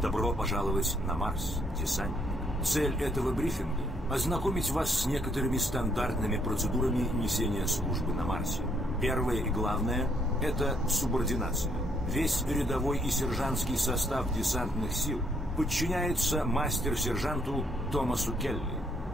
Добро пожаловать на Марс, десантник. Цель этого брифинга – ознакомить вас с некоторыми стандартными процедурами несения службы на Марсе. Первое и главное – это субординация. Весь рядовой и сержантский состав десантных сил подчиняется мастер-сержанту Томасу Келли.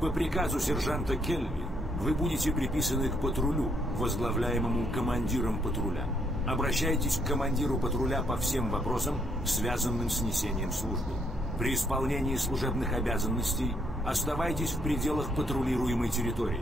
По приказу сержанта Келли вы будете приписаны к патрулю, возглавляемому командиром патруля. Обращайтесь к командиру патруля по всем вопросам, связанным с несением службы. При исполнении служебных обязанностей оставайтесь в пределах патрулируемой территории.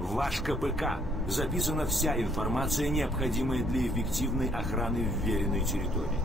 В ваш КПК записана вся информация, необходимая для эффективной охраны вверенной территории.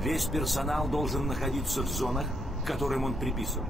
Весь персонал должен находиться в зонах, которым он приписан.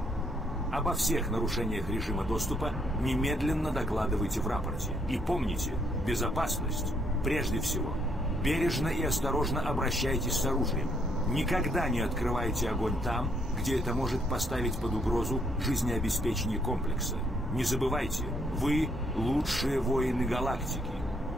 Обо всех нарушениях режима доступа немедленно докладывайте в рапорте. И помните, безопасность прежде всего – Бережно и осторожно обращайтесь с оружием. Никогда не открывайте огонь там, где это может поставить под угрозу жизнеобеспечение комплекса. Не забывайте, вы лучшие воины галактики.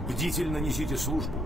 Бдительно несите службу.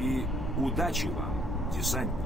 И удачи вам, десантник.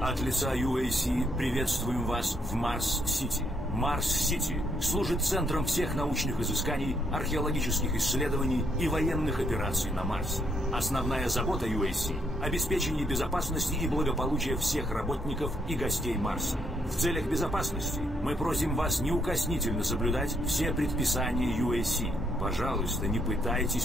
От лица UAC приветствуем вас в Марс-Сити. Марс-Сити служит центром всех научных изысканий, археологических исследований и военных операций на Марсе. Основная забота UAC – обеспечение безопасности и благополучия всех работников и гостей Марса. В целях безопасности мы просим вас неукоснительно соблюдать все предписания UAC. Пожалуйста, не пытайтесь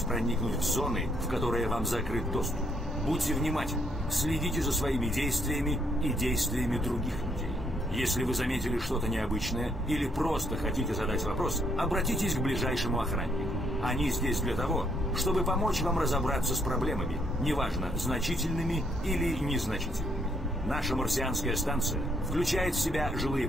проникнуть в зоны, в которые вам закрыт доступ. Будьте внимательны, следите за своими действиями и действиями других людей. Если вы заметили что-то необычное или просто хотите задать вопрос, обратитесь к ближайшему охраннику. Они здесь для того, чтобы помочь вам разобраться с проблемами, неважно, значительными или незначительными. Наша марсианская станция включает в себя жилые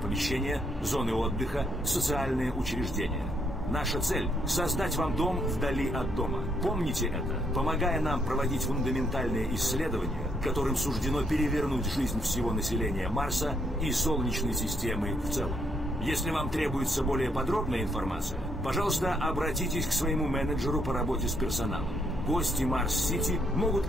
помещения, зоны отдыха, социальные учреждения. Наша цель – создать вам дом вдали от дома. Помните это, помогая нам проводить фундаментальные исследования, которым суждено перевернуть жизнь всего населения Марса и Солнечной системы в целом. Если вам требуется более подробная информация, пожалуйста, обратитесь к своему менеджеру по работе с персоналом. Гости Марс-Сити могут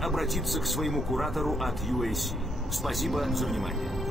обратиться к своему куратору от UAC. Спасибо за внимание.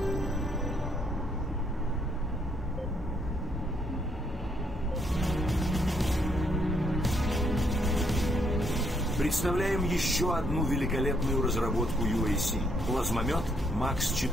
Представляем еще одну великолепную разработку UAC – плазмомет МАКС-4.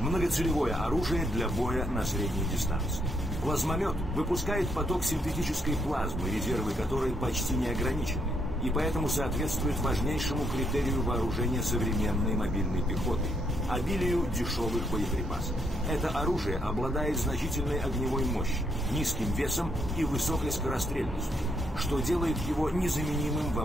Многоцелевое оружие для боя на средней дистанции. Плазмомет выпускает поток синтетической плазмы, резервы которой почти не ограничены, и поэтому соответствует важнейшему критерию вооружения современной мобильной пехоты – обилию дешевых боеприпасов. Это оружие обладает значительной огневой мощью, низким весом и высокой скорострельностью, что делает его незаменимым во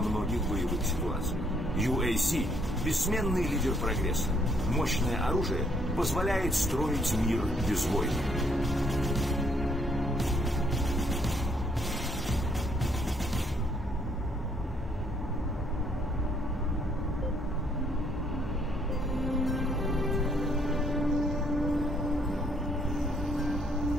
многих боевых ситуациях. UAC – бессменный лидер прогресса. Мощное оружие позволяет строить мир без войн.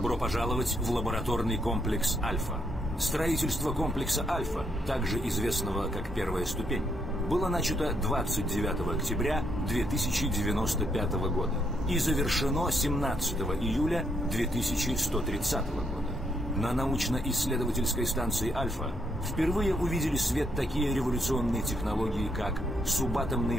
Добро пожаловать в лабораторный комплекс «Альфа». Строительство комплекса «Альфа», также известного как «Первая ступень», было начато 29 октября 2095 года и завершено 17 июля 2130 года. На научно-исследовательской станции «Альфа» впервые увидели свет такие революционные технологии, как субатомный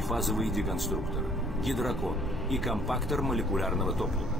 фазовый деконструктор, гидрокон и компактор молекулярного топлива.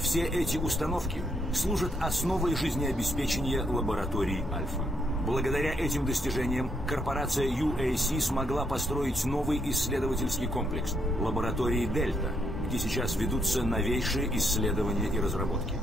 Все эти установки служат основой жизнеобеспечения лабораторий «Альфа». Благодаря этим достижениям корпорация UAC смогла построить новый исследовательский комплекс – лаборатории «Дельта», где сейчас ведутся новейшие исследования и разработки.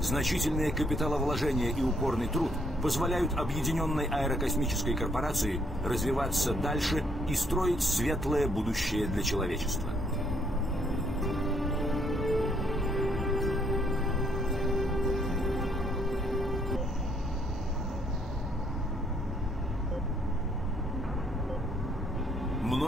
Значительные капиталовложения и упорный труд позволяют объединенной аэрокосмической корпорации развиваться дальше и строить светлое будущее для человечества.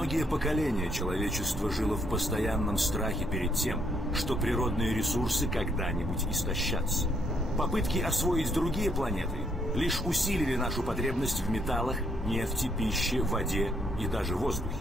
Многие поколения человечества жило в постоянном страхе перед тем, что природные ресурсы когда-нибудь истощатся. Попытки освоить другие планеты лишь усилили нашу потребность в металлах, нефти, пище, воде и даже воздухе.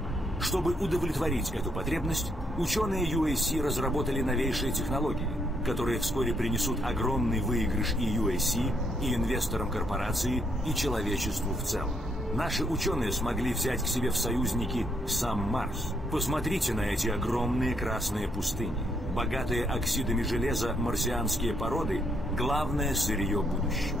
Чтобы удовлетворить эту потребность, ученые UAC разработали новейшие технологии, которые вскоре принесут огромный выигрыш и UAC, и инвесторам корпорации, и человечеству в целом. Наши ученые смогли взять к себе в союзники сам Марс. Посмотрите на эти огромные красные пустыни. Богатые оксидами железа марсианские породы – главное сырье будущего.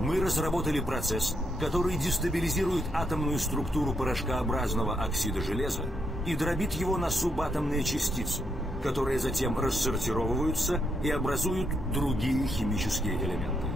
Мы разработали процесс, который дестабилизирует атомную структуру порошкообразного оксида железа и дробит его на субатомные частицы, которые затем рассортировываются и образуют другие химические элементы.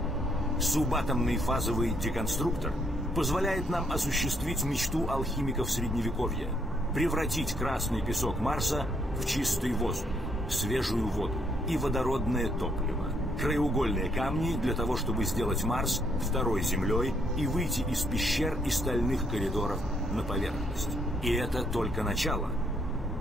Субатомный фазовый деконструктор позволяет нам осуществить мечту алхимиков Средневековья – превратить красный песок Марса в чистый воздух, свежую воду и водородное топливо краеугольные камни для того, чтобы сделать Марс второй Землей и выйти из пещер и стальных коридоров на поверхность. И это только начало.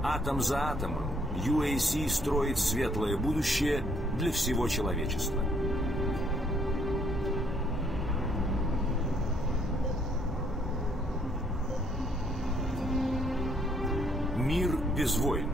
Атом за атомом UAC строит светлое будущее для всего человечества. Без войн.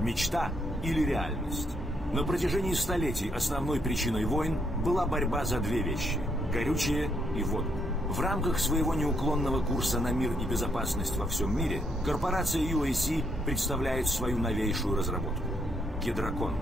Мечта или реальность? На протяжении столетий основной причиной войн была борьба за две вещи – горючее и воду. В рамках своего неуклонного курса на мир и безопасность во всем мире корпорация UAC представляет свою новейшую разработку – гидрокон.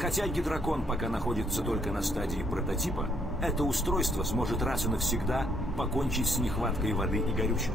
Хотя гидрокон пока находится только на стадии прототипа, это устройство сможет раз и навсегда покончить с нехваткой воды и горючего.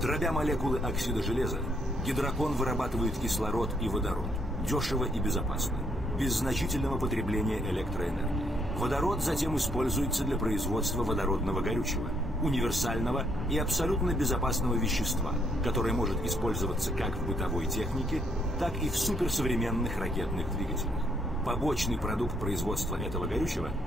Дробя молекулы оксида железа, гидрокон вырабатывает кислород и водород дешево и безопасно без значительного потребления электроэнергии. Водород затем используется для производства водородного горючего, универсального и абсолютно безопасного вещества, которое может использоваться как в бытовой технике, так и в суперсовременных ракетных двигателях. Побочный продукт производства этого горючего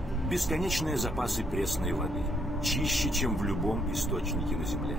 – бесконечные запасы пресной воды, чище, чем в любом источнике на Земле.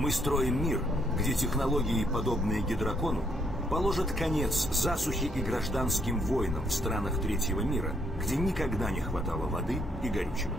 Мы строим мир, где технологии, подобные гидрокону, положит конец засухе и гражданским войнам в странах третьего мира, где никогда не хватало воды и горючего.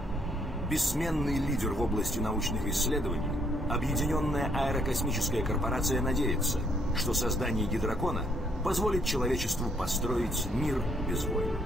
Бессменный лидер в области научных исследований, Объединенная аэрокосмическая корпорация надеется, что создание гидрокона позволит человечеству построить мир без войн.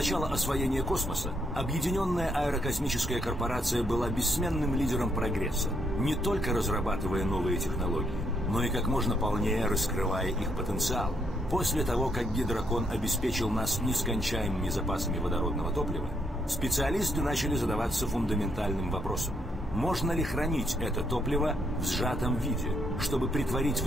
Начала освоения космоса Объединенная аэрокосмическая корпорация была бессменным лидером прогресса, не только разрабатывая новые технологии, но и как можно полнее раскрывая их потенциал. После того, как гидрокон обеспечил нас нескончаемыми запасами водородного топлива, специалисты начали задаваться фундаментальным вопросом. Можно ли хранить это топливо в сжатом виде, чтобы притворить в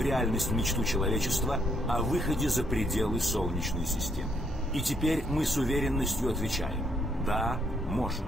реальность мечту человечества о выходе за пределы Солнечной системы? И теперь мы с уверенностью отвечаем – да, можно.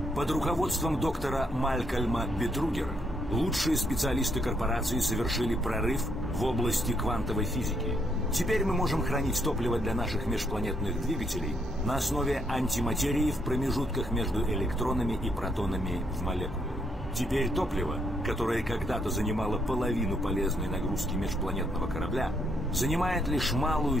Под руководством доктора Малькольма Бетругера лучшие специалисты корпорации совершили прорыв в области квантовой физики. Теперь мы можем хранить топливо для наших межпланетных двигателей на основе антиматерии в промежутках между электронами и протонами в молекуле. Теперь топливо, которое когда-то занимало половину полезной нагрузки межпланетного корабля, занимает лишь малую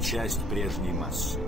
часть прежней массы.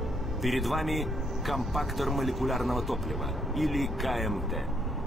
Перед вами компактор молекулярного топлива, или КМТ.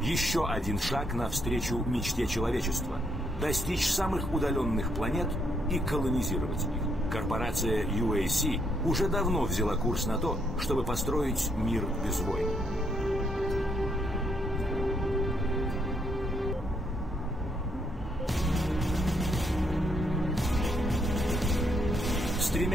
Еще один шаг навстречу мечте человечества – достичь самых удаленных планет и колонизировать их. Корпорация UAC уже давно взяла курс на то, чтобы построить мир без войн.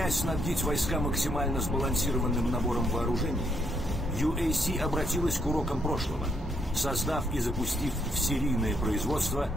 Стремясь снабдить войска максимально сбалансированным набором вооружений, UAC обратилась к урокам прошлого, создав и запустив в серийное производство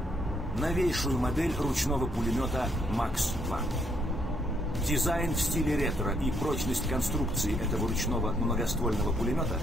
новейшую модель ручного пулемета МАКС-2. Дизайн в стиле ретро и прочность конструкции этого ручного многоствольного пулемета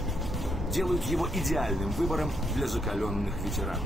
делают его идеальным выбором для закаленных ветеранов.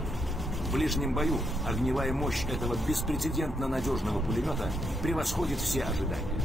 В ближнем бою огневая мощь этого беспрецедентно надежного пулемета превосходит все ожидания.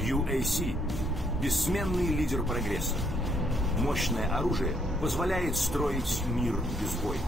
UAC – бессменный лидер прогресса. Мощное оружие позволяет строить мир без боя.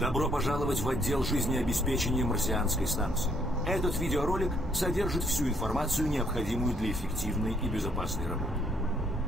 Добро пожаловать в отдел жизнеобеспечения марсианской станции. Этот видеоролик содержит всю информацию, необходимую для эффективной и безопасной работы.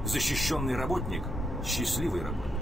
Защищенный работник – счастливый работник.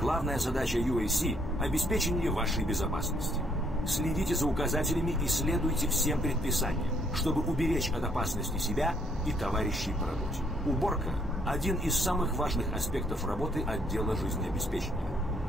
Главная задача UAC – обеспечение вашей безопасности. Следите за указателями и следуйте всем предписаниям, чтобы уберечь от опасности себя и товарищей по работе. Уборка – один из самых важных аспектов работы отдела жизнеобеспечения.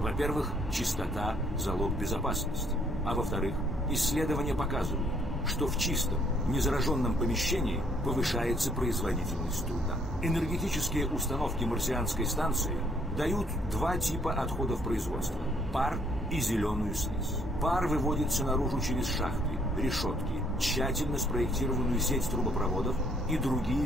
Во-первых, чистота – залог безопасности. А во-вторых, исследования показывают, что в чистом, незараженном помещении повышается производительность труда. Энергетические установки марсианской станции дают два типа отходов производства – пар и зеленую слизь. Пар выводится наружу через шахты, решетки, тщательно спроектированную сеть трубопроводов и другие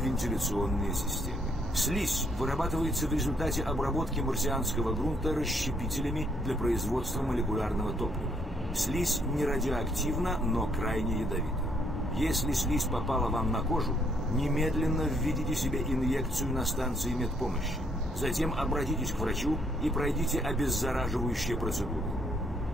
вентиляционные системы. Слизь вырабатывается в результате обработки марсианского грунта расщепителями для производства молекулярного топлива. Слизь не радиоактивна, но крайне ядовита. Если слизь попала вам на кожу, немедленно введите себе инъекцию на станции медпомощи. Затем обратитесь к врачу и пройдите обеззараживающие процедуры.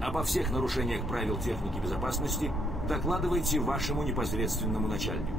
Обо всех нарушениях правил техники безопасности докладывайте вашему непосредственному начальнику.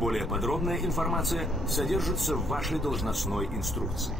Более подробная информация содержится в вашей должностной инструкции.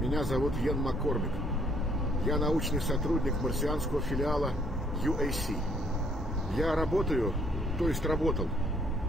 Меня зовут Йен Маккормик. Я научный сотрудник марсианского филиала UAC. Я работаю, то есть работал,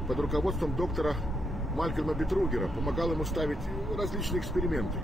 под руководством доктора Малькольма Бетругера, помогал ему ставить различные эксперименты.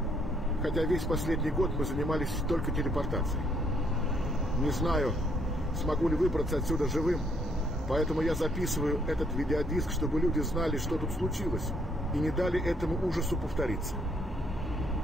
Хотя весь последний год мы занимались только телепортацией. Не знаю, смогу ли выбраться отсюда живым, поэтому я записываю этот видеодиск, чтобы люди знали, что тут случилось, и не дали этому ужасу повториться.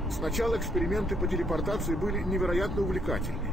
Сначала эксперименты по телепортации были невероятно увлекательны.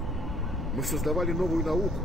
Мы создавали новую науку,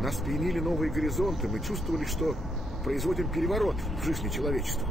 нас пьянили новые горизонты, мы чувствовали, что производим переворот в жизни человечества.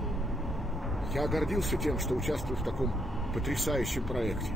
Я гордился тем, что участвую в таком потрясающем проекте.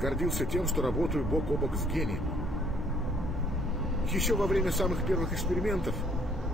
Гордился тем, что работаю бок о бок с гением. Еще во время самых первых экспериментов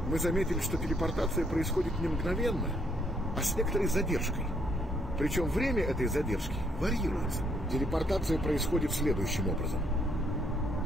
мы заметили, что телепортация происходит не мгновенно, а с некоторой задержкой. Причем время этой задержки варьируется. Телепортация происходит следующим образом.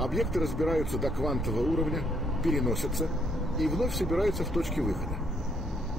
Объекты разбираются до квантового уровня, переносятся и вновь собираются в точке выхода.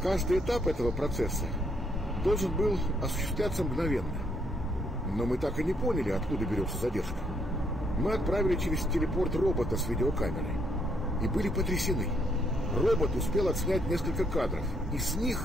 Каждый этап этого процесса должен был осуществляться мгновенно. Но мы так и не поняли, откуда берется задержка. Мы отправили через телепорт робота с видеокамерой. И были потрясены. Робот успел отснять несколько кадров. И с них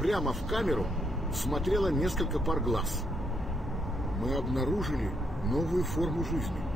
прямо в камеру смотрело несколько пар глаз. Мы обнаружили новую форму жизни.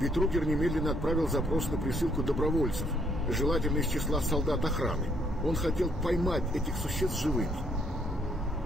Петругер немедленно отправил запрос на присылку добровольцев, желательно из числа солдат охраны. Он хотел поймать этих существ живыми.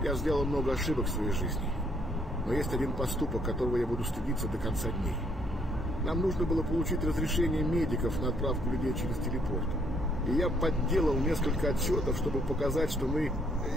Я сделал много ошибок в своей жизни. Но есть один поступок, которого я буду стыдиться до конца дней. Нам нужно было получить разрешение медиков на отправку людей через телепорт. И я подделал несколько отчетов, чтобы показать, что мы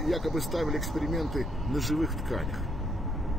якобы ставили эксперименты на живых тканях.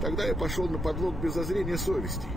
Тогда я пошел на подлог без зазрения совести.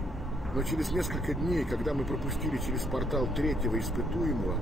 Но через несколько дней, когда мы пропустили через портал третьего испытуемого,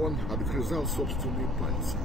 он отгрызал собственные пальцы.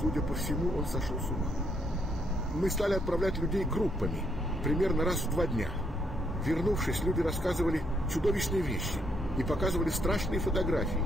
Судя по всему, он сошел с ума. Мы стали отправлять людей группами, примерно раз в два дня. Вернувшись, люди рассказывали чудовищные вещи и показывали страшные фотографии.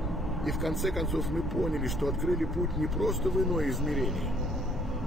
И в конце концов мы поняли, что открыли путь не просто в иное измерение.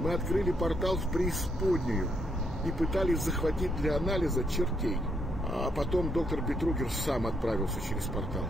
Мы открыли портал в преисподнюю и пытались захватить для анализа чертей. А потом доктор Бетругер сам отправился через портал.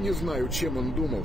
Не знаю, чем он думал.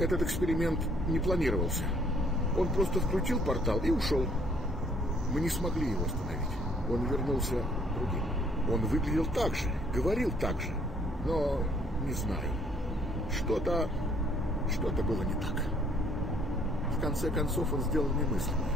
Этот эксперимент не планировался. Он просто включил портал и ушел. Мы не смогли его остановить. Он вернулся другим. Он выглядел так же, говорил так же. Но не знаю. Что-то... что-то было не так. В конце концов он сделал немыслимое.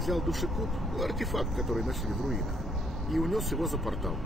Взял душекуб, артефакт, который нашли в руинах, и унес его за портал.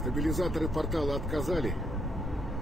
Стабилизаторы портала отказали,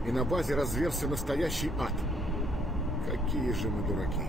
и на базе разверся настоящий ад. Какие же мы дураки.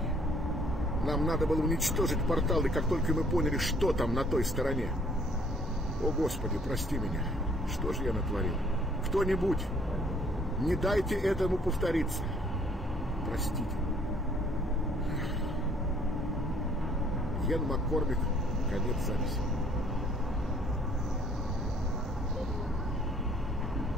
Нам надо было уничтожить порталы, как только мы поняли, что там на той стороне. О, Господи, прости меня. Что же я натворил? Кто-нибудь, не дайте этому повториться. Простите. Йен Маккормик. Конец записи.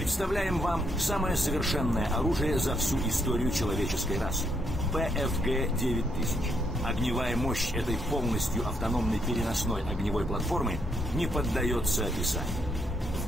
Представляем вам самое совершенное оружие за всю историю человеческой расы. ПФГ-9000. Огневая мощь этой полностью автономной переносной огневой платформы не поддается описанию.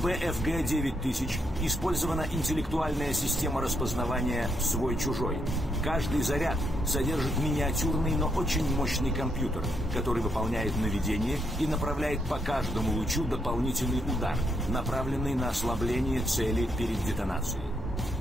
В БФГ-9000 использована интеллектуальная система распознавания «свой-чужой». Каждый заряд содержит миниатюрный, но очень мощный компьютер, который выполняет наведение и направляет по каждому лучу дополнительный удар, направленный на ослабление цели перед детонацией.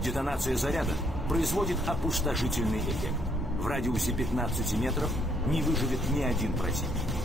Детонация заряда производит опустошительный эффект. В радиусе 15 метров не выживет ни один противник.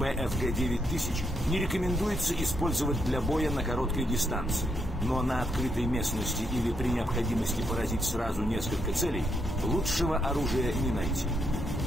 БФГ-9000 не рекомендуется использовать для боя на короткой дистанции, но на открытой местности или при необходимости поразить сразу несколько целей лучшего оружия не найти.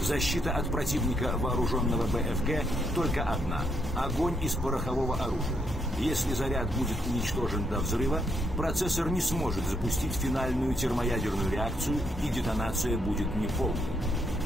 Защита от противника, вооруженного БФГ, только одна – огонь из порохового оружия. Если заряд будет уничтожен до взрыва, процессор не сможет запустить финальную термоядерную реакцию и детонация будет неполной.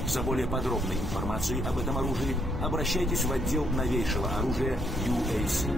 За более подробной информацией об этом оружии обращайтесь в отдел новейшего оружия UAC.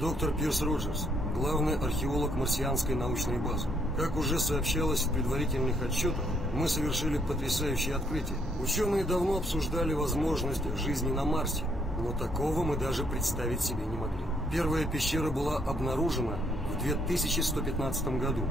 Доктор Пирс Роджерс, главный археолог марсианской научной базы. Как уже сообщалось в предварительных отчетах, мы совершили потрясающее открытие. Ученые давно обсуждали возможность жизни на Марсе, но такого мы даже представить себе не могли. Первая пещера была обнаружена в 2115 году.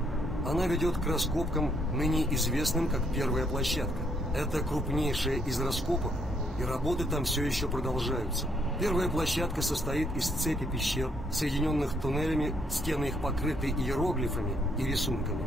Она ведет к раскопкам, ныне известным как первая площадка. Это крупнейшая из раскопок, и работы там все еще продолжаются. Первая площадка состоит из цепи пещер, соединенных туннелями, стены их покрыты иероглифами и рисунками.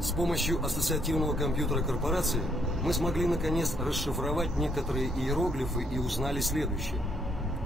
С помощью ассоциативного компьютера корпорации мы смогли наконец расшифровать некоторые иероглифы и узнали следующее –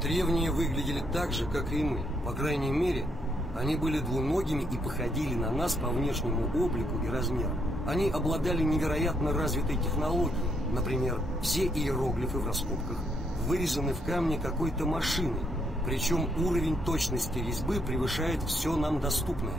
Древние выглядели так же, как и мы. По крайней мере, они были двуногими и походили на нас по внешнему облику и размерам. Они обладали невероятно развитой технологией. Например, все иероглифы в раскопках вырезаны в камне какой-то машиной, причем уровень точности резьбы превышает все нам доступное.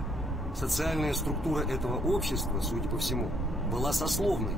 Социальная структура этого общества, судя по всему, была сословной.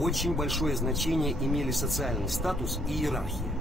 Очень большое значение имели социальный статус и иерархия.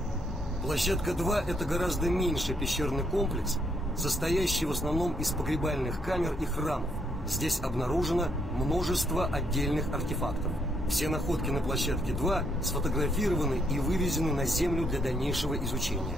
Площадка 2 – это гораздо меньший пещерный комплекс, состоящий в основном из погребальных камер и храмов. Здесь обнаружено множество отдельных артефактов. Все находки на площадке 2 сфотографированы и вывезены на Землю для дальнейшего изучения.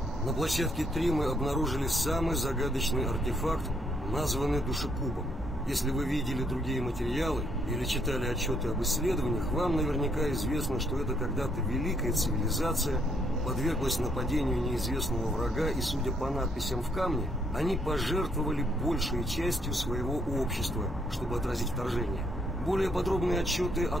На площадке 3 мы обнаружили самый загадочный артефакт, названный душекубом. Если вы видели другие материалы или читали отчеты об исследованиях, вам наверняка известно, что это когда-то великая цивилизация подверглась нападению неизвестного врага, и, судя по надписям в камне, они пожертвовали большей частью своего общества, чтобы отразить вторжение. Более подробные отчеты о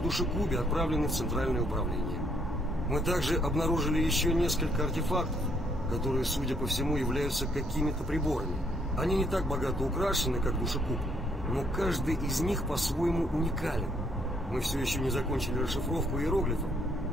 душекубе отправлены в Центральное управление. Мы также обнаружили еще несколько артефактов, которые, судя по всему, являются какими-то приборами. Они не так богато украшены, как душекуб, но каждый из них по-своему уникален. Мы все еще не закончили расшифровку иероглифов.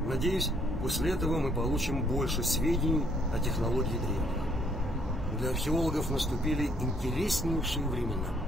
Надеюсь, После этого мы получим больше сведений о технологии древних. Для археологов наступили интереснейшие времена.